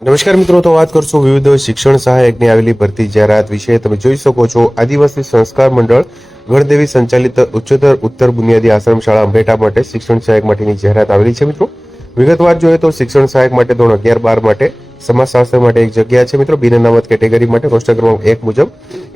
નમસ્કાર મિત્રો, તો વાત કરશું વિવિધ શિક્ષણ સહાયકની આવેલી ભરતી જાહેરાત વિશે. તમે જોઈ શકો છો, આદિવાસી સંસ્કાર મંડળ ગણદેવી સંચાલિત ઉચ્ચતર ઉત્તર બુનિયાદી આશ્રમ શાળા અંભેટા માટે શિક્ષણ સહાયક માટેની જાહેરાત આવેલી છે મિત્રો. વિગતવાર જોઈએ તો શિક્ષણ સહાયક માટે ધોરણ અગિયાર બાર માટે સમાજશાસ્ત્ર માટે એક જગ્યા છે મિત્રો. બિન અનામત કેટેગરી માટે રોસ્ટર ક્રમાંક એક મુજબ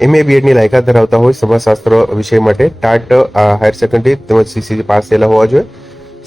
એમએ બીએડની લાયકાત ધરાવતા હોય સમાજશાસ્ત્ર વિષય માટે ટાટ હાયર સેકન્ડરી તેમજ સીસી પાસ થયેલા હોવા જોઈએ.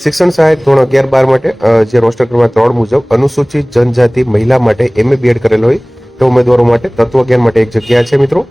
શિક્ષણ સહાયક ધોરણ અગિયાર બાર માટે જે રોસ્ટર ક્રમાંક ત્રણ મુજબ અનુસૂચિત જનજાતિ મહિલા માટે એમએ બીએડ કરેલ હોય તે ઉમેદવારો માટે તત્વજ્ઞાન માટે એક જગ્યા છે મિત્રો.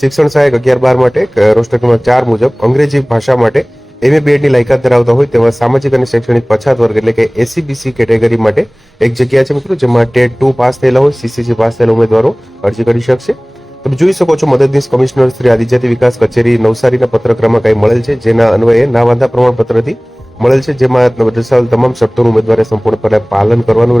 શિક્ષણ સહાયક અગિયાર બાર માટે રોસ્ટર ક્રમાંક ચાર મુજબ અંગ્રેજી ભાષા માટે એમએ બીએડની લાયકાત ધરાવતા હોય તેવા સામાજિક અને શૈક્ષણિક પછાત વર્ગ એટલે કે એસીબીસી કેટેગરી માટે એક જગ્યા છે મિત્રો, જેમાં ટેટ ટુ પાસ થયેલા હોય સીસીસી પાસ થયેલા ઉમેદવારો અરજી કરી શકશે. તમે જોઈ શકો છો મદદનીશ કમિશનર શ્રી આદિજાતિ વિકાસ કચેરી નવસારીના પત્ર ક્રમાંક અહીં મળેલ છે, જેના અન્વયે ના વાંધા પ્રમાણપત્રથી મળેલ છે, જેમાં દર્શાવેલ તમામ શરતોનું ઉમેદવારે સંપૂર્ણપણે પાલન કરવાનું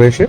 રહેશે.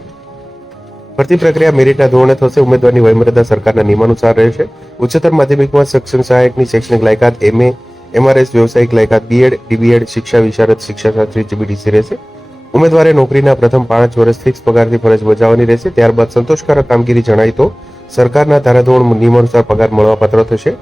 ભરતી પ્રક્રિયા મેરિટના ધોરણે થશે, ઉમેદવારની વયમર્યાદા સરકારના નિયમાનુસાર રહેશે. ઉચ્ચતર માધ્યમિકમાં શિક્ષણ સહાયકની શૈક્ષણિક લાયકાત એમએ એમઆરએસ વ્યવસાયિક લાયકાત બીએડ ડીબીએડ શિક્ષા વિશારદ, શિક્ષાશાસ્ત્રી જીબીડીસી રહેશે. ઉમેદવારે નોકરીના પ્રથમ પાંચ વર્ષ ફિક્સ પગારથી ફરજ બજાવવાની રહેશે. ત્યારબાદ સંતોષકારક કામગીરી જણાય તો સરકારના ધારાધોરણ નિયમાનુસાર પગાર મળવાપાત્ર થશે.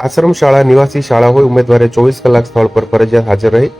આશ્રમ શાળા નિવાસી શાળા હોય, ઉમેદવારે ચોવીસ કલાક સ્થળ પર ફરજિયાત હાજર રહી.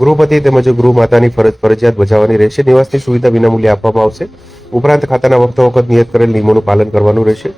ગૃહપતિ તેમજ ગૃહમાતાની ફરજ ફરજિયાત બજાવવાની રહેશે. નિવાસની સુવિધા વિનામૂલ્યે આપવામાં આવશે. ઉપરાંત ખાતાના વખતો વખત નિયત કરેલ નિયમોનું પાલન કરવાનું રહેશે.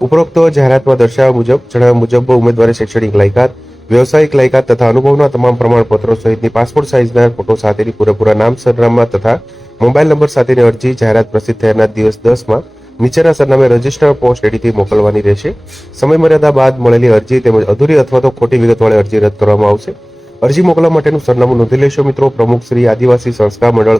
ઉપરોક્ત જાહેરાતમાં દર્શાવ્યા મુજબ, જણાવ્યા મુજબ ઉમેદવારે શૈક્ષણિક લાયકાત, વ્યવસાયિક લાયકાત તથા અનુભવના તમામ પ્રમાણપત્રો સહિતની પાસપોર્ટ સાઇઝના ફોટો સાથેની પૂરેપૂરા નામ સરનામા તથા મોબાઈલ નંબર સાથેની અરજી જાહેરાત પ્રસિદ્ધ થયાના દિવસ દસમાં નીચેના સરનામે રજિસ્ટર પોસ્ટ એડીથી મોકલવાની રહેશે. સમયમર્યાદા બાદ મળેલી અરજી તેમજ અધૂરી અથવા તો ખોટી વિગતવાળી અરજી રદ કરવામાં આવશે. અરજી મોકલવા માટેનું સરનામું નોંધી લેશો મિત્રો. પ્રમુખ શ્રી આદિવાસી સંસ્કાર મંડળ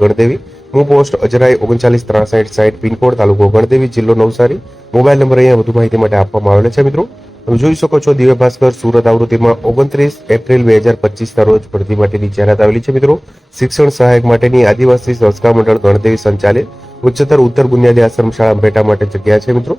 ગણદેવી હું પોસ્ટ અજરાઈ ઓગણચાલીસ ત્રાસઠ સાઠ પિનકોડ તાલુકો ગણદેવી, જિલ્લો નવસારી. મોબાઈલ નંબર અહીંયા વધુ માહિતી માટે આપવામાં આવેલા છે મિત્રો. તમે જોઈ શકો છો દિવ્ય ભાસ્કર સુરત આવૃત્તિમાં ઓગણત્રીસ એપ્રિલ બે હજાર પચીસના રોજ ભરતી માટેની જાહેરાત આવેલી છે મિત્રો. શિક્ષણ સહાયક માટેની આદિવાસી સંસ્કાર મંડળ ગણદેવી સંચાલિત ઉચ્ચતર ઉત્તર બુનિયાદી આશ્રમ શાળા ભેટા માટે જગ્યા છે મિત્રો.